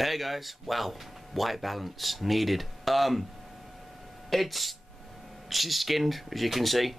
Hey guys, wow, white balance needed. Um, it's she's skinned as you can see.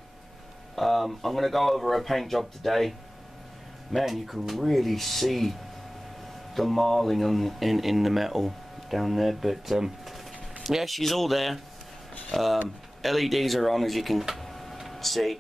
Um, I'm gonna go over a paint job today. Man, you can really see the marling on in in the metal down there, but um, yeah, she's all there. Um, LEDs are on as you can see.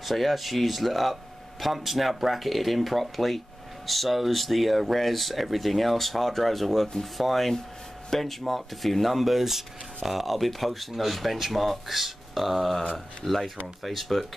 So yeah, she's lit up. Pumps now bracketed in properly. So's the uh, res, everything else. Hard drives are working fine. Benchmarked a few numbers. Uh, I'll be posting those benchmarks uh, later on Facebook.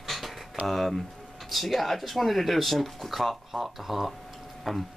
Um, so yeah, I just wanted to do a simple heart, heart to heart. Um,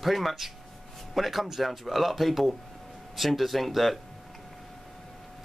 pretty much, when it comes down to it, a lot of people seem to think that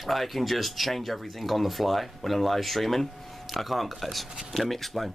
I can just change everything on the fly when I'm live streaming. I can't, guys. Let me explain.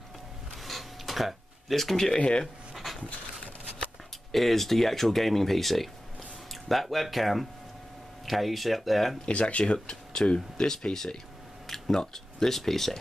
Okay, this computer here is the actual gaming PC. That webcam, okay, you see up there, is actually hooked to this PC, not this PC.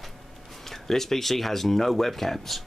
This PC has no webcams.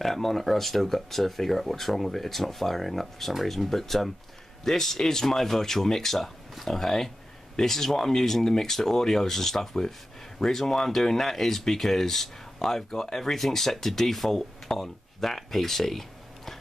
That monitor, I've still got to figure out what's wrong with it. It's not firing up for some reason. But um, this is my virtual mixer, okay? This is what I'm using to mix the audios and stuff with. Reason why I'm doing that is because I've got everything set to default on that PC.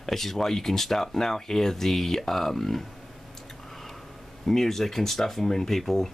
Which is why you can start now hear the um, music and stuff when people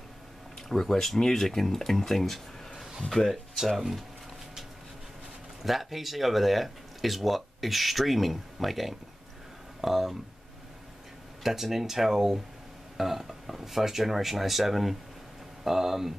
request music and, and things. But um, that PC over there is what is streaming my game. Um, that's an Intel uh, first generation i7 um,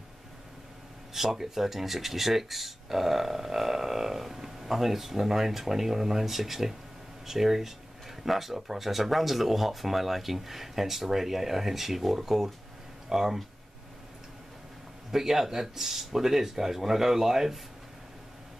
socket 1366. Uh, I think it's the 920 or the 960 series. Nice little processor. Runs a little hot for my liking, hence the radiator, hence the water cooled. Um, but yeah, that's what it is, guys. When I go live,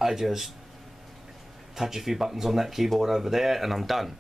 I just touch a few buttons on that keyboard over there and I'm done.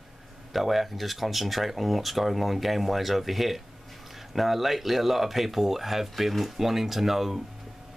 That way I can just concentrate on what's going on game wise over here. Now, lately, a lot of people have been wanting to know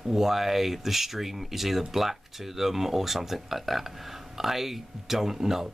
why the stream is either black to them or something like that. I don't know.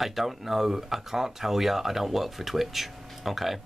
I don't know. I can't tell you. I don't work for Twitch. Okay.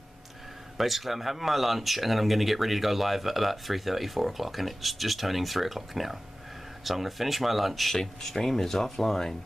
Basically, I'm having my lunch and then I'm going to get ready to go live at about 3:30, 4 o'clock, and it's just turning 3 o'clock now. So I'm going to finish my lunch. See, stream is offline.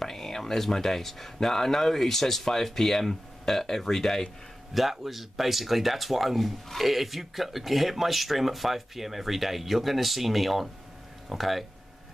Bam, there's my days. Now I know it says 5 p.m. Uh, every day. That was basically that's what I'm. If you hit my stream at 5 p.m. every day, you're going to see me on. Okay.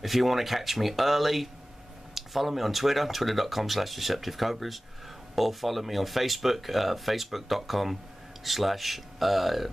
If you want to catch me early, follow me on Twitter, twitter.com slash deceptive cobras, or follow me on Facebook, uh, facebook.com slash uh,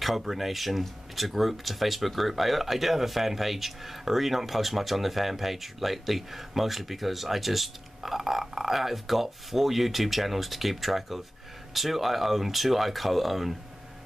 Cobra Nation. It's a group, it's a Facebook group. I, I do have a fan page. I really don't post much on the fan page lately, mostly because I just, I, I've got four YouTube channels to keep track of. Two I own, two I co own,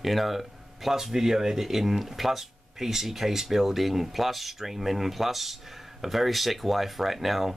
you know, plus video editing, plus PC case building, plus streaming, plus a very sick wife right now,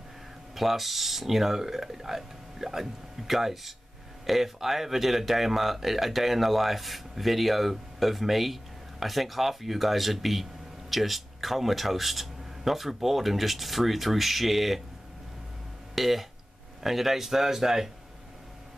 plus, you know, I, I, guys if I ever did a day in my a day in the life video of me, I think half of you guys would be just comatose, not through boredom, just through through sheer eh. And today's Thursday.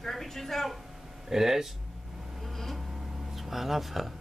Garbage is out. It is? That's why I love her.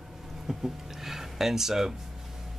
and so,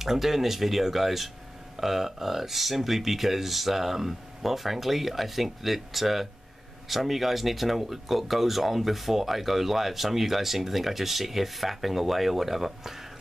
I'm doing this video, guys, uh, uh, simply because, um, well, frankly, I think that uh, some of you guys need to know what goes on before I go live. Some of you guys seem to think I just sit here fapping away or whatever.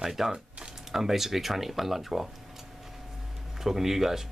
I don't. I'm basically trying to eat my lunch while talking to you guys.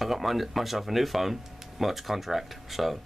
I got my, myself a new phone. Well, it's contract, so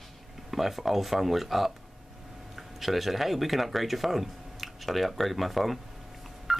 my old phone was up. So they said, hey, we can upgrade your phone. So they upgraded my phone.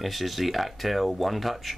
This is the Alcatel One Touch,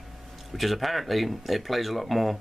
which is apparently, it plays a lot more,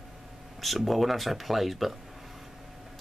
well, when I say plays, but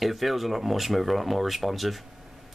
it feels a lot more smooth, a lot more responsive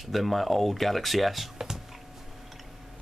than my old Galaxy S.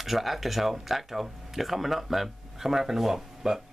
So Alcatel, Alcatel, you're coming up, man. Coming up in the world. But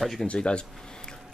as you can see, guys,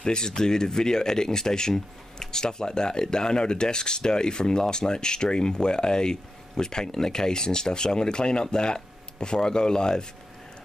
this is the, the video editing station, stuff like that. It, I know the desk's dirty from last night's stream where I was painting the case and stuff. So I'm going to clean up that before I go live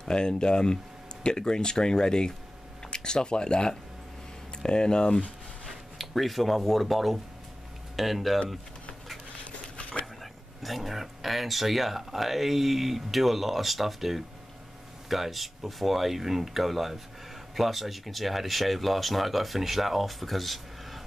and um, get the green screen ready, stuff like that, and um, refill my water bottle and um, thing. And so yeah, I do a lot of stuff, dude, guys, before I even go live. Plus, as you can see, I had a shave last night. I got to finish that off because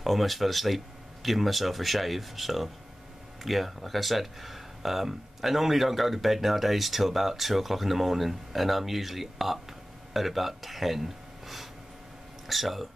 I almost fell asleep giving myself a shave. So yeah, like I said, um, I normally don't go to bed nowadays till about two o'clock in the morning, and I'm usually up at about ten. So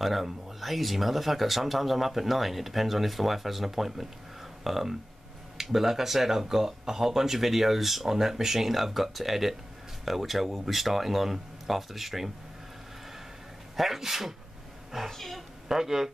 I know I'm more lazy, motherfucker. Sometimes I'm up at nine. It depends on if the wife has an appointment. Um, but like I said, I've got a whole bunch of videos on that machine I've got to edit, uh, which I will be starting on after the stream. Bless you. Thank you.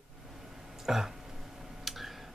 Uh,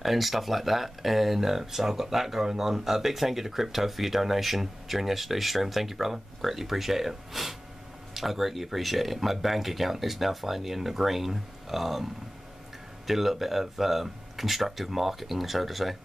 and stuff like that. And uh, so I've got that going on. A big thank you to Crypto for your donation during yesterday's stream. Thank you, brother. Greatly appreciate it. I greatly appreciate it. My bank account is now finally in the green. Um, did a little bit of um constructive marketing, so to say,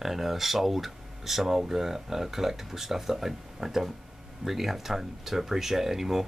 and uh, sold some old uh, uh, collectible stuff that I, I don't really have time to appreciate anymore.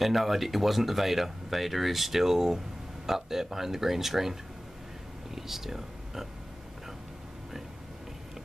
And no, it wasn't the Vader. Vader is still up there behind the green screen. He's still. Uh, no,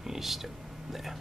he's still there.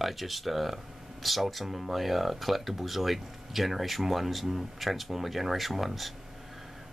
I just uh, sold some of my uh, collectible Zoid Generation 1s and Transformer Generation 1s.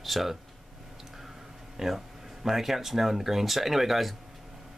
So, yeah. My account's now in the green. So, anyway, guys,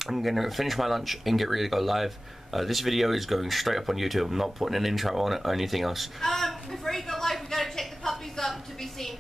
I'm going to finish my lunch and get ready to go live. Uh, this video is going straight up on YouTube. I'm not putting an intro on it or anything else. Um, before you go live, we gotta check the puppies up to be seen.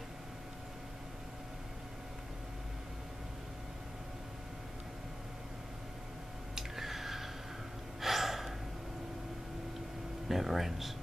Never ends.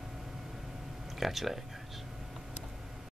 Catch you later, guys.